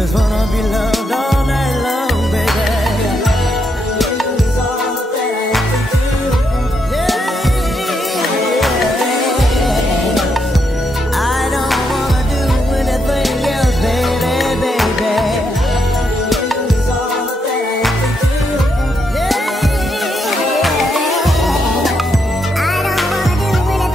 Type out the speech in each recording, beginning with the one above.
just wanna be loved.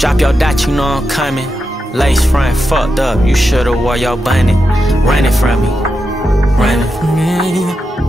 Drop your dot, you know I'm coming. Lace front fucked up, you should've wore your bonnet. Running from me, running,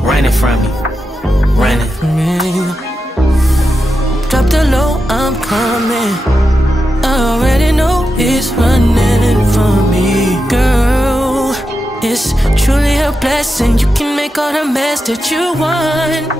running from me, running. Drop the low, I'm coming. I already know it's running from me, girl. It's truly a blessing. You can make all the mess that you want,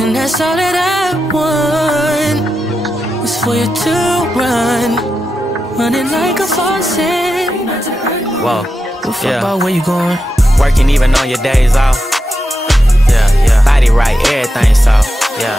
and that's all that I want. For you to run, running like a faucet. Whoa, Don't fuck yeah. about where you going. Working even on your days off. Yeah, yeah. Body right, everything soft. Yeah,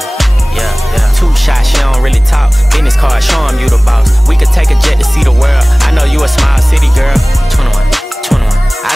yeah, yeah. Two shots, she don't really talk. Business card,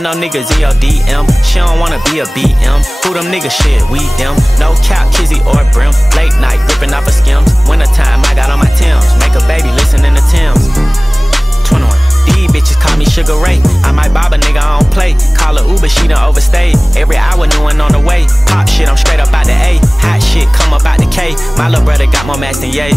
Know niggas in your DM. She don't wanna be a BM. Who them niggas shit? We them. No cap, kizzy or brim. Late night, gripping off of skims. Wintertime, I got on my Tim's. Make a baby listening to Tim's. 21. These bitches call me Sugar Ray. I might bob a nigga, I don't play. Call her Uber, she done overstayed. Every hour, new one on the way. Pop shit, I'm straight up out the A. Hot shit, come up out the K. My little brother got more mass than Ye.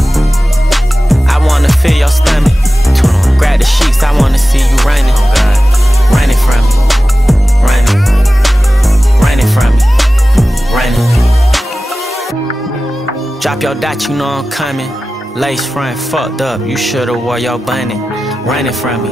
Drop your dot, you know I'm coming. Lace front fucked up, you should've wore your bonnet. Running from me.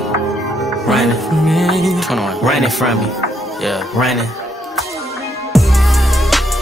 Running. 21. Running from me. Yeah, running.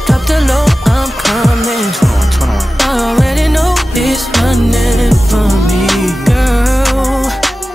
Drop the low, I'm coming. 21, 21. I already know it's running from me, girl.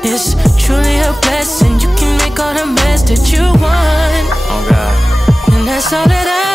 It's truly a blessing. You can make all the mess that you want, Oh God. and that's all that I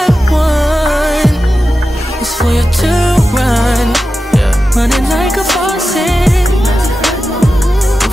running like a faucet.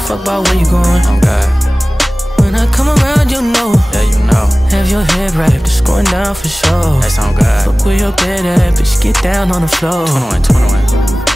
Fuck about where you going. oh God. When I come around, you know. Yeah, you know. Have your head right, it's going down for sure. That's on God. Fuck where your bed at, bitch. Get down on the floor. 21, 21.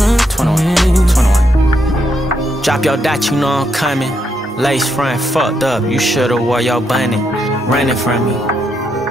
Mm, 21, 21. Drop your dot, you know I'm coming. Lace front fucked up, you should've wore your bonnet. Running from me.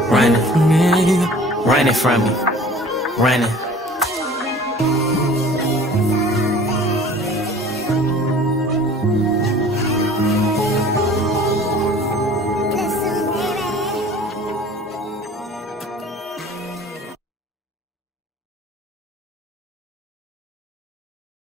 Running. Running from me. Running.